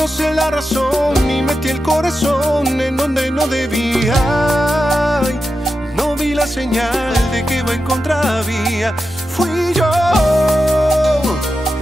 no sé la razón y metí el corazón en donde no debía. No vi la señal de que va en contravía. Fui yo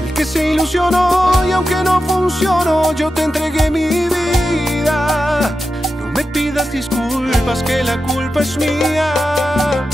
el que se ilusionó y aunque no funcionó, yo te entregué mi vida. No me pidas disculpas que la culpa es mía.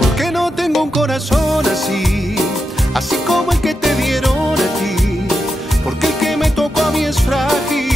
Porque no tengo un corazón así, así como el que te dieron a ti frágil.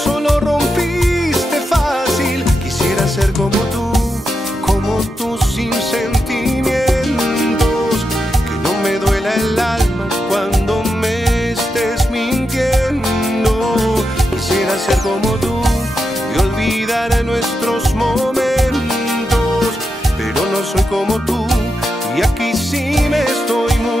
Y aquí sí me estoy muriendo.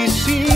que sim.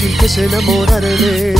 fácil que es enamorarme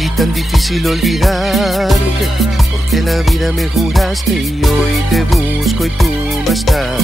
y tan difícil olvidarte, porque la vida me juraste y hoy te busco y tú no estás.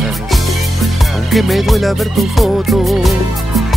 Aunque me duela ver tu foto,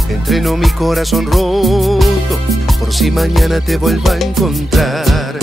entreno mi corazón roto, por si mañana te vuelva a encontrar.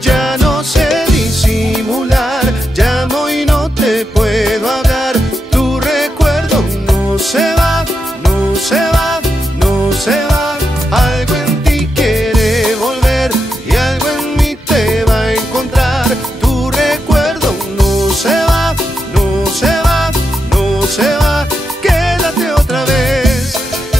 Ya no sé.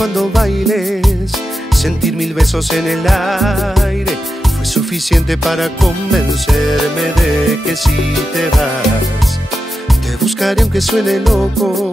cuando bailes, sentir mil besos en el aire fue suficiente para convencerme de que si te vas, te buscaré aunque suene loco,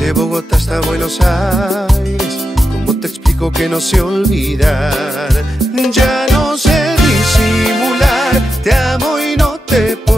de Bogotá hasta Buenos Aires, como te explico que no sé olvidar, ya no sé disimular, te amo y no te puedo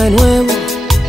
De nuevo,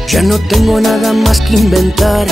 ya no tengo nada más que inventar.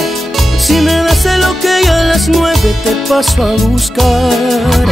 Si me das el ok a las nueve te paso a buscar.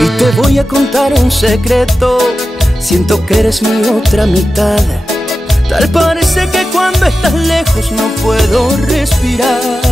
Y te voy a contar un secreto, siento que eres mi otra mitad. Tal parece que cuando estás lejos no puedo respirar.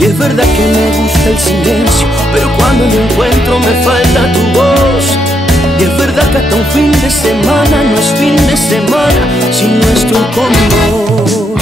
Y es verdad que me gusta el silencio, pero cuando lo encuentro me falta tu voz. Y es verdad que hasta un fin de semana no es fin de semana si no con vos.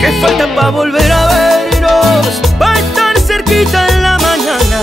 ¿Qué falta para volver a vernos? Para estar cerquita en la mañana.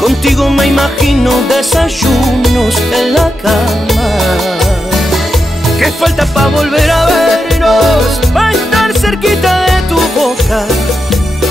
Contigo me imagino desayunos en la cama. ¿Qué falta para volver a vernos? Para estar cerquita de tu boca.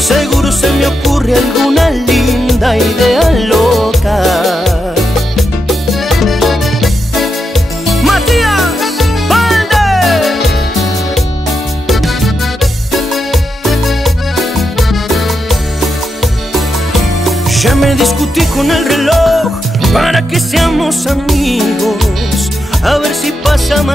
Seguro se me ocurre alguna linda idea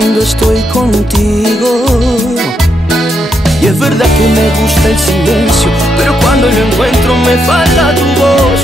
cuando estoy contigo. Y es verdad que me gusta el silencio, pero cuando lo encuentro me falta tu voz.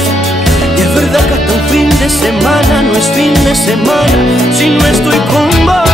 Y es verdad que hasta un fin de semana no es fin de semana si no estoy con vos.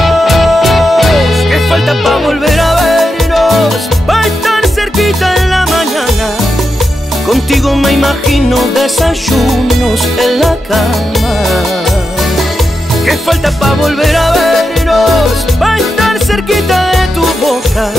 ¿Qué falta para volver a vernos? Para estar cerquita en la mañana. Contigo me imagino desayunos en la cama. ¿Qué falta para volver a vernos? Para estar cerquita de tu boca.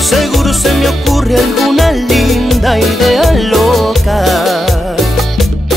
Seguro se me ocurre alguna linda idea loca.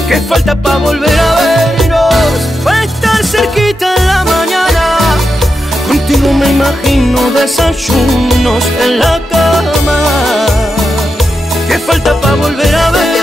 ¿Qué falta para volver a vernos? Para estar cerquita en la mañana. Contigo me imagino desayunos en la cama. ¿Qué falta para volver a vernos?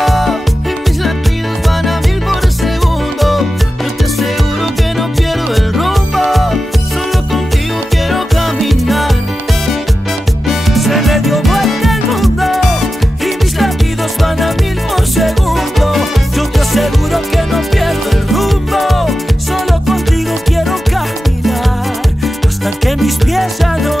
de mis pies ya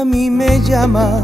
a mí me llama,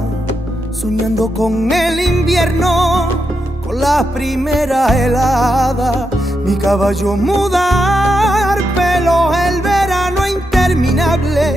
soñando con el invierno, con la primera helada, mi caballo mudar, pelo el verano interminable,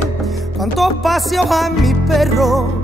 cuantos paseos a mi perro,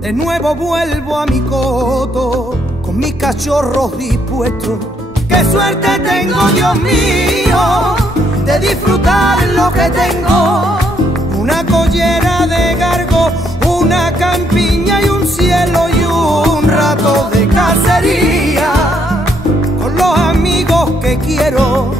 de nuevo vuelvo a mi coto, con mis cachorros dispuestos. ¡Qué suerte tengo, Dios mío, de disfrutar lo que tengo! Una collera de gargo, una campiña y un cielo y un rato de cacería. Con los amigos que quiero,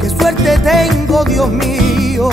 qué suerte tengo, Dios mío,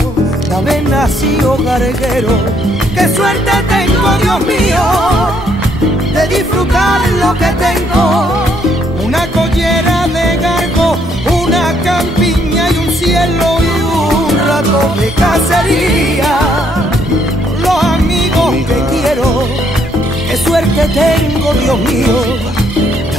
de haber nacido garguero. Qué suerte tengo, Dios mío, de disfrutar lo que tengo. Una collera de gargo, una campiña y un cielo y un rato de cacería. Suerte tengo, Dios mío,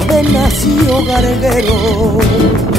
de nacido garguero.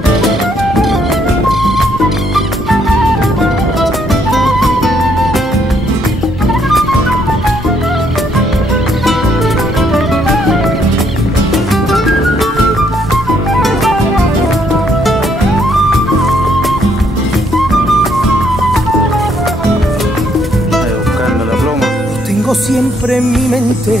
Siempre en mi mente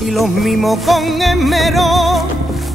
y los mimo con esmero.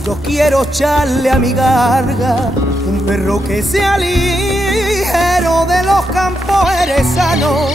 Yo quiero echarle a mi garga un perro que sea ligero de los campos eresanos,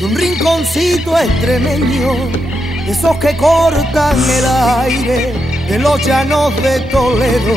de un rinconcito extremeño, esos que cortan el aire, de los llanos de Toledo.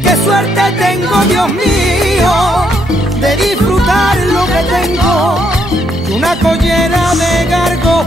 ¡Qué suerte tengo, Dios mío, de disfrutar lo que tengo! Una collera de gargo,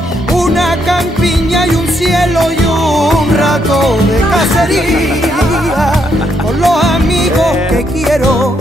una campiña y un cielo y un rato de cacería. Con los amigos que quiero,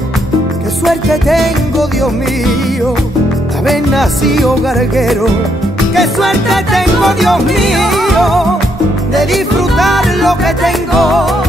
qué suerte tengo, Dios mío, de haber nacido garguero. Qué suerte tengo, Dios mío, de disfrutar lo que tengo.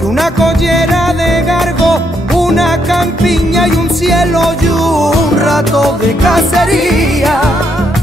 Y una collera de gargo, una campiña y un cielo y un rato de cacería.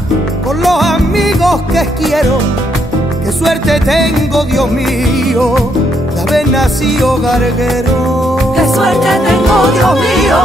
Qué suerte tengo, Dios mío, de haber nacido garguero. Qué suerte tengo, Dios mío,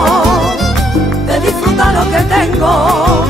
de disfrutar lo que tengo.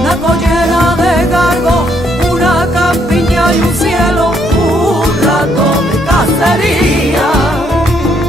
Una collera de gargo, una campiña y un cielo, un rato de cacería.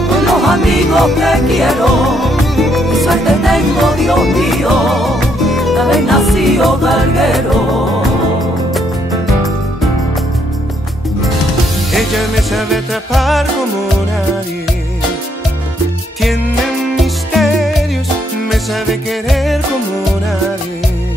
Con los amigos que quiero, qué suerte tengo, Dios mío, de haber nacido garguero. Ella me sabe atrapar como nadie. Tiene misterios, me sabe querer como nadie.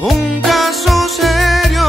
Un caso serio.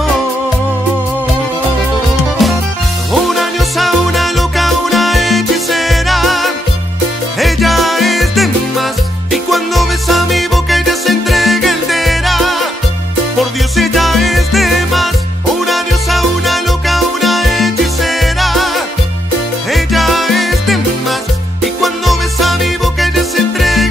Una diosa, una loca, una hechicera. Ella es de más. Y cuando besa mi boca, ella se entrega entera. Por Dios, ella es de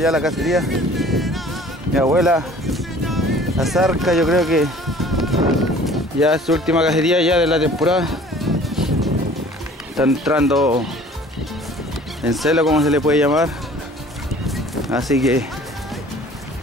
Ya, la cacería. Mi abuela, la zarca, yo creo que ya es su última cacería ya de la temporada. Está entrando en celo, como se le puede llamar. Así que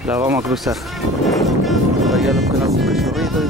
la vamos a cruzar. Los con algún cachorrito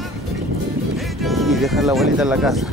y, y dejar la abuelita en la casa.